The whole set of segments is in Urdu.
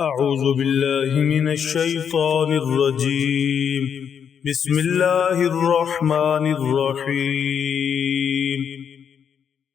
أعوذ بالله من الشيطان الرجيم. بسم الله الرحمن الرحيم.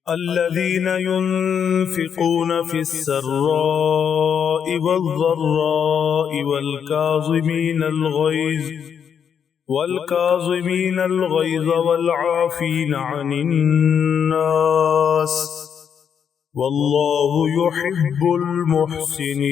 الذين ينفقون في السراء والضراء والكاظمين الغيظ والكاظمين الغيظ والعافين عن الناس والله يحب المحسنين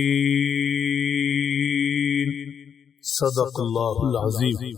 صدق اللہ العظیم.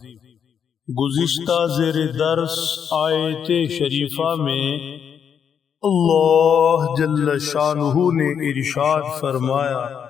گزشتہ زیر درس آیت شریفہ میں اللہ جل شانہ نے ارشاد فرمایا،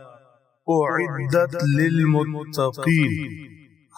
اعدت للمتقین.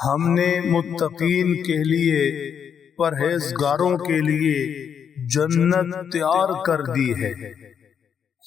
ہم نے متقین کے لیے، پرہیزگاروں کے لیے جنت تیار کر دی ہے۔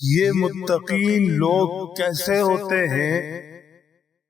یہ متقین لوگ کیسے ہوتے ہیں؟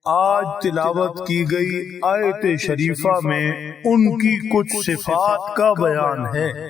آج تلاوت کی گئی آیت شریفہ میں ان کی کچھ صفات کا بیان ہے۔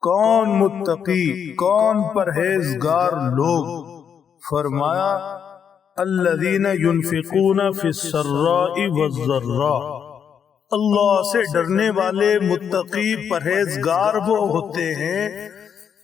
کون متقی، کون پرہیزگار لوگ؟ فرمایا، الذین ينفقون فی السراء والضراء۔ اللہ سے ڈرنے والے متقی پرہیزگار وہ ہوتے ہیں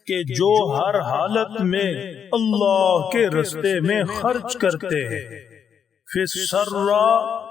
کہ جو ہر حالت میں اللہ کے رستے میں خرچ کرتے ہیں۔ فی السراء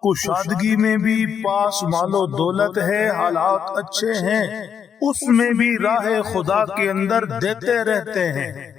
کشادگی میں بھی پاس مال و دولت ہے حالات اچھے ہیں۔ اس میں بھی راہ خدا کے اندر دیتے رہتے ہیں۔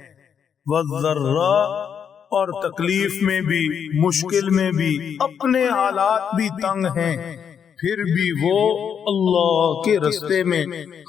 والضراء اور تکلیف میں بھی مشکل میں بھی اپنے حالات بھی تنگ ہیں۔ پھر بھی وہ اللہ کے رستے میں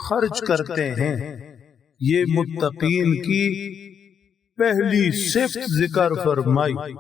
خرچ کرتے ہیں۔ یہ متقین کی پہلی صفت ذکر فرمائی۔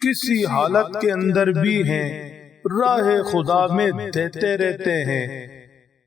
کسی حالت کے اندر بھی ہیں، راہ خدا میں دیتے رہتے ہیں۔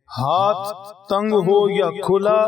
ہاتھ تنگ ہو یا کھلا،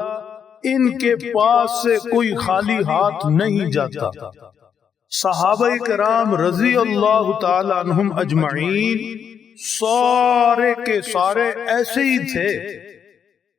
ان کے پاس سے کوئی خالی ہاتھ نہیں جاتا۔ صحابہ کرام رضی اللہ تعالی عنہم اجمعین سارے کے سارے ایسے ہی تھے۔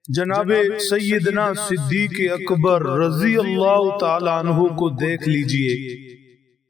جناب سیدنا صدیق اکبر رضی اللہ تعالی عنہ کو دیکھ لیجیے۔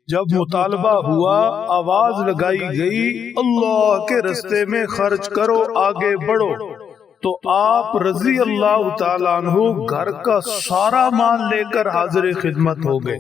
جب مطالبہ ہوا، آواز لگائی گئی، اللہ کے رستے میں خرچ کرو، آگے بڑھو۔ تو آپ رضی اللہ تعالیٰ عنہ گھر کا سارا مال لے کر حاضر خدمت ہو گئے۔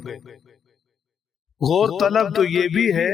غور طلب تو یہ بھی ہے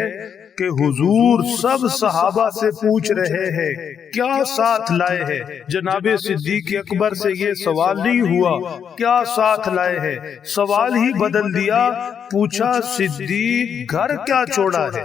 کہ حضور سب صحابہ سے پوچھ رہے ہیں کیا ساتھ لائے ہیں؟ جناب صدیق اکبر سے یہ سوال نہیں ہوا کیا ساتھ لائے ہیں؟ سوال ہی بدل دیا پوچھا صدیق گھر کیا چھوڑا ہے؟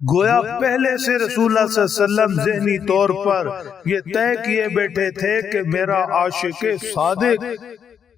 گویا پہلے سے رسول اللہ صلی اللہ علیہ وسلم ذہنی طور پر یہ طے کیے بیٹھے تھے کہ میرا عاشق صادق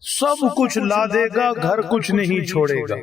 سب کچھ لا دے گا گھر کچھ نہیں چھوڑے گا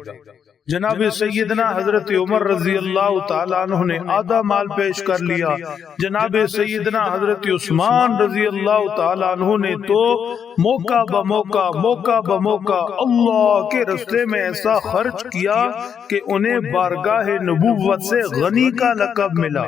جناب سیدنا حضرت عمر رضی اللہ تعالیٰ عنہ نے آدھا مال پیش کر لیا۔ جناب سیدنا حضرت عثمان رضی اللہ تعالیٰ عنہ نے تو موقع بموقع موقع بموقع اللہ کے رستے میں ایسا خرچ کیا کہ انہیں بارگاہ نبوت سے غنی کا لقب ملا۔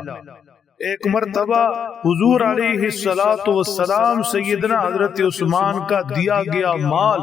ایک مرتبہ حضور علیہ السلام سیدنا حضرت عثمان کا دیا گیا مال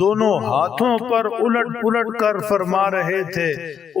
دونوں ہاتھوں پر الٹ پلٹ کر فرما رہے تھے،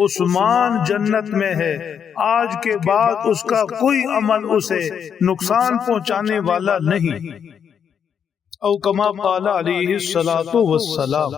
عثمان جنت میں ہے، آج کے بعد اس کا کوئی عمل اسے نقصان پہنچانے والا نہیں۔ او کما قال علیہ السلام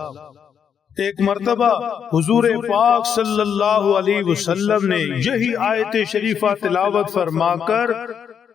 ایک مرتبہ حضور پاک صلی اللہ علیہ وسلم نے یہی آیت شریفہ تلاوت فرما کر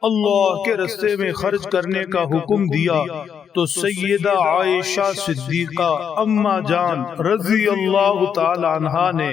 اللہ کے رستے میں خرچ کرنے کا حکم دیا تو سیدہ عائشہ صدیقہ اما جان رضی اللہ تعالی عنہ نے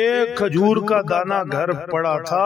ایک کھجور کا دانہ گھر پڑا تھا،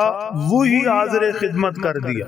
وہی حاضر خدمت کر دیا۔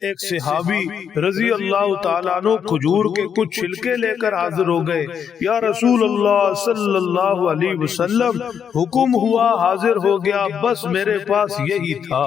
ایک صحابی رضی اللہ تعالیٰ عنہ کھجور کے کچھ چھلکے لے کر حاضر ہو گئے۔ یا رسول اللہ صلی اللہ علیہ وسلم حکم ہوا حاضر ہو گیا بس میرے پاس یہی تھا۔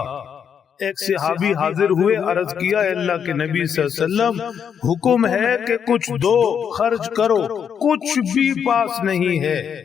ایک صحابی حاضر ہوئے عرض کیا اللہ کے نبی صلی اللہ علیہ وسلم حکم ہے کہ کچھ دو خرچ کرو کچھ بھی پاس نہیں ہے۔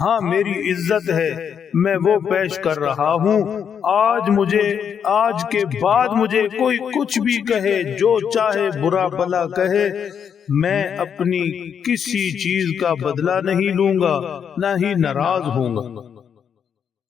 ہاں میری عزت ہے، میں وہ پیش کر رہا ہوں۔ آج مجھے، آج کے بعد مجھے کوئی کچھ بھی کہے، جو چاہے برا بلا کہے۔ میں اپنی کسی چیز کا بدلہ نہیں لوں گا، نہ ہی ناراض ہوں گا۔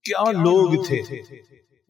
کیا لوگ تھے؟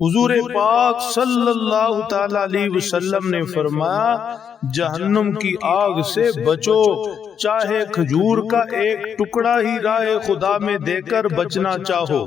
حضور پاک صلی اللہ تعالی علیہ وسلم نے فرمایا جہنم کی آگ سے بچو چاہے کھجور کا ایک ٹکڑا ہی راہ خدا میں دے کر بچنا چاہو۔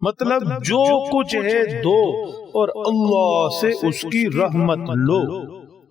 مطلب جو کچھ ہے دو اور اللہ سے اس کی رحمت لو۔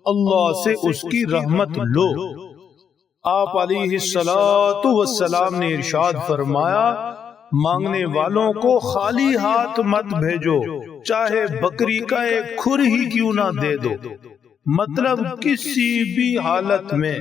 اللہ سے اس کی رحمت لو۔ آپ علیہ السلام نے ارشاد فرمایا مانگنے والوں کو خالی ہاتھ مت بھیجو، چاہے بکری کا ایک کھر ہی کیوں نہ دے دو۔ مطلب کسی بھی حالت میں،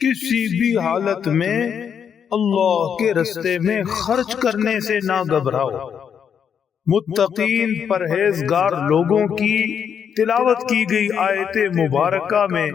کسی بھی حالت میں اللہ کے رستے میں خرچ کرنے سے نہ گھبراؤ۔ متقین پرہیزگار لوگوں کی تلاوت کی گئی آیت مبارکہ میں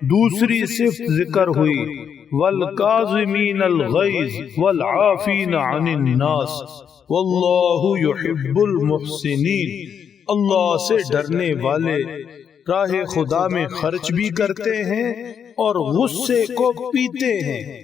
دوسری صفت ذکر ہوئی والکاظمین الغیظ والعافین عن الناس واللہ يحب المحسنین اللہ سے ڈرنے والے راہ خدا میں خرچ بھی کرتے ہیں اور غصے کو پیتے ہیں۔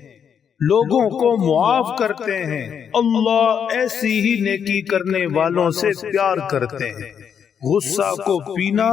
لوگوں کو معاف کرتے ہیں۔ اللہ ایسی ہی نیکی کرنے والوں سے پیار کرتے ہیں۔ غصہ کو پینا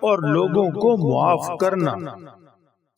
اور لوگوں کو معاف کرنا۔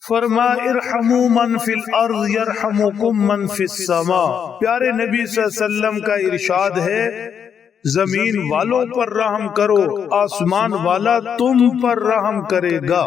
فرما ارحمو من فی الارض یرحمکم من فی السماء۔ پیارے نبی صلی اللہ علیہ وسلم کا ارشاد ہے زمین والوں پر رحم کرو آسمان والا تم پر رحم کرے گا۔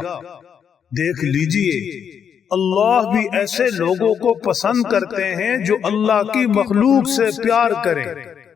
دیکھ لیجیے اللہ بھی ایسے لوگوں کو پسند کرتے ہیں جو اللہ کی مخلوق سے پیار کریں۔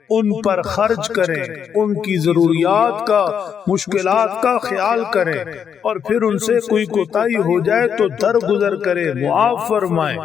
ان پر خرچ کریں، ان کی ضروریات کا، مشکلات کا خیال کریں۔ اور پھر ان سے کوئی کوتاہی ہو جائے تو در گزر کرے معاف فرمائے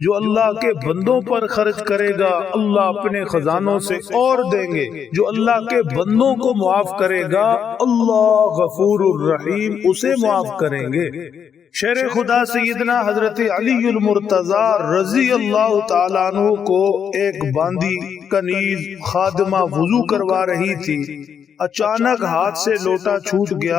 جو اللہ کے بندوں پر خرچ کرے گا، اللہ اپنے خزانوں سے اور دیں گے۔ جو اللہ کے بندوں کو معاف کرے گا، اللہ غفور الرحیم اسے معاف کریں گے۔ شیر خدا سیدنا حضرت علی المرتضی رضی اللہ تعالیٰ عنہ کو ایک باندی کنیز خادمہ وضو کروا رہی تھی۔ اچانک ہاتھ سے لوٹا چھوٹ گیا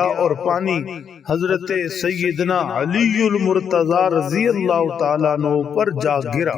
اور پانی حضرت سیدنا علی المرتضی رضی اللہ تعالیٰ عنہ پر جا گرا۔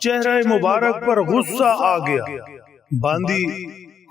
چہرہ مبارک پر غصہ آ گیا۔ باندی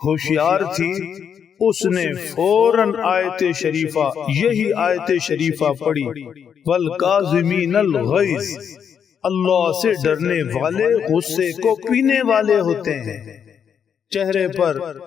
ہوشیار تھی۔ اس نے فوراً آیت شریفہ یہی آیت شریفہ پڑھی۔ والکاظمین الغیظ۔ اللہ سے ڈرنے والے، غصے کو پینے والے ہوتے ہیں۔ چہرے پر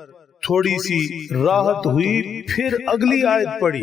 تھوڑی سی راحت ہوئی، پھر اگلی آیت پڑھی۔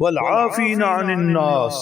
والعافین عن الناس۔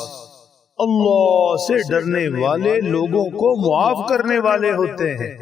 اللہ سے ڈرنے والے لوگوں کو معاف کرنے والے ہوتے ہیں۔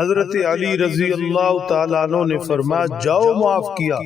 حضرت علی رضی اللہ تعالیٰ عنہ نے فرمایا، جاؤ معاف کیا۔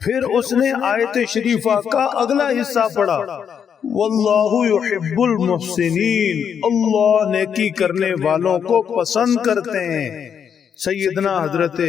پھر اس نے آیت شریفہ کا اگلا حصہ پڑھا۔ واللہ يحب المحسنین۔ اللہ نیکی کرنے والوں کو پسند کرتے ہیں۔ سیدنا حضرت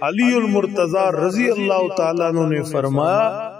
علی المرتضی رضی اللہ تعالیٰ نے فرمایا،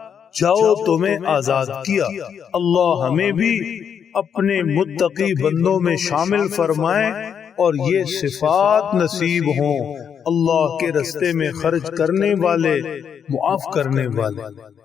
جاؤ تمہیں آزاد کیا۔ اللہ ہمیں بھی اپنے متقی بندوں میں شامل فرمائیں اور یہ صفات نصیب ہوں۔ اللہ کے رستے میں خرچ کرنے والے، معاف کرنے والے۔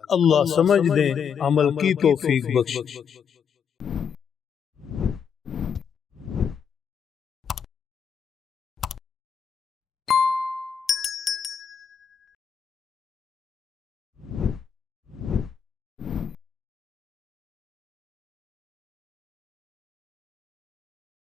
اللہ سمجھ دیں، عمل کی توفیق بخش۔